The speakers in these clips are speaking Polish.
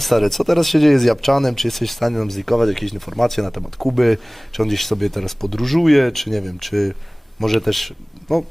Stary, co teraz się dzieje z Japczanem? Czy jesteś w stanie nam zlikować jakieś informacje na temat Kuby? Czy on gdzieś sobie teraz podróżuje? Czy nie wiem, czy może też, no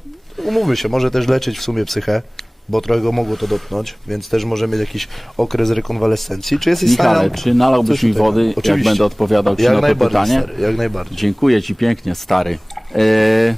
umówmy się, może też leczyć w sumie psychę, bo trochę go mogło to dotknąć, więc też może mieć jakiś okres rekonwalescencji. Czy jesteś Michale, nam... czy nalałbyś mi wody, jak Oczywiście. będę odpowiadał Ci Jak na to pytanie? stary, jak najbardziej. Dziękuję Ci pięknie, stary. E,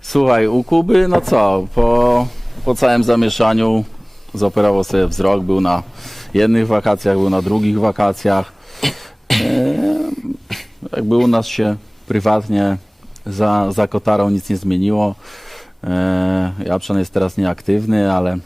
słuchaj, u Kuby, no co, po, po całym zamieszaniu zoperował sobie wzrok, był na jednych wakacjach, był na drugich wakacjach. Jakby u nas się prywatnie za, za kotarą nic nie zmieniło. E, Japczan jest teraz nieaktywny, ale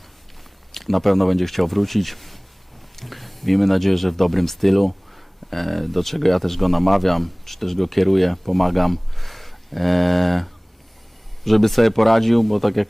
na pewno będzie chciał wrócić. Miejmy nadzieję, że w dobrym stylu e, do czego ja też go namawiam, czy też go kieruję, pomagam, e, żeby sobie poradził, bo tak jak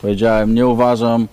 powiedziałem, nie uważam,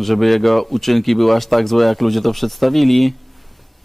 żeby jego uczynki były aż tak złe, jak ludzie to przedstawili,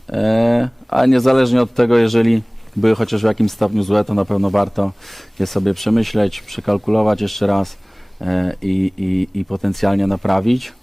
e, a niezależnie od tego, jeżeli były chociaż w jakimś stopniu złe, to na pewno warto je sobie przemyśleć, przekalkulować jeszcze raz e, i, i, i potencjalnie naprawić.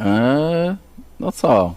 E, no co?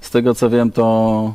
Z tego co wiem, to,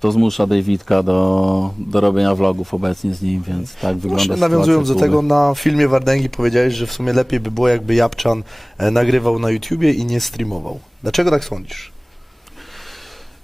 to zmusza Davidka do, do robienia vlogów obecnie z nim, więc tak wygląda Właśnie nawiązując do Kuby. tego, na filmie Wardęgi powiedziałeś, że w sumie lepiej by było, jakby Japczan e, nagrywał na YouTubie i nie streamował. Dlaczego tak sądzisz?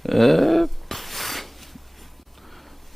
E,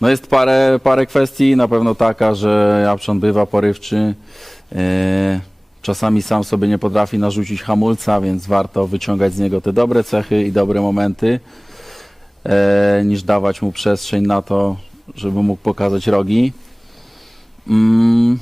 No jest parę, parę kwestii, na pewno taka, że Japczan bywa porywczy, e, czasami sam sobie nie potrafi narzucić hamulca, więc warto wyciągać z niego te dobre cechy i dobre momenty, e, niż dawać mu przestrzeń na to, żeby mógł pokazać rogi. Mm,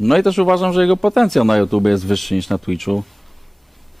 No i też uważam, że jego potencjał na YouTube jest wyższy niż na Twitchu.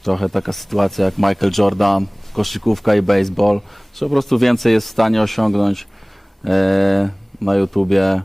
Trochę taka sytuacja jak Michael Jordan, koszykówka i baseball, że po prostu więcej jest w stanie osiągnąć e, na YouTubie.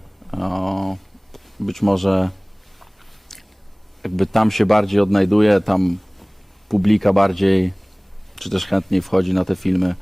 Być może jakby tam się bardziej odnajduje, tam publika bardziej, czy też chętniej wchodzi na te filmy.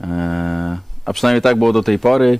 E, a przynajmniej tak było do tej pory.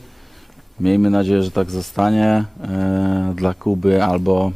Miejmy nadzieję, że tak zostanie e, dla Kuby, albo,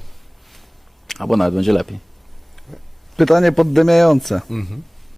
albo nawet będzie lepiej. Pytanie poddymiające. Mhm.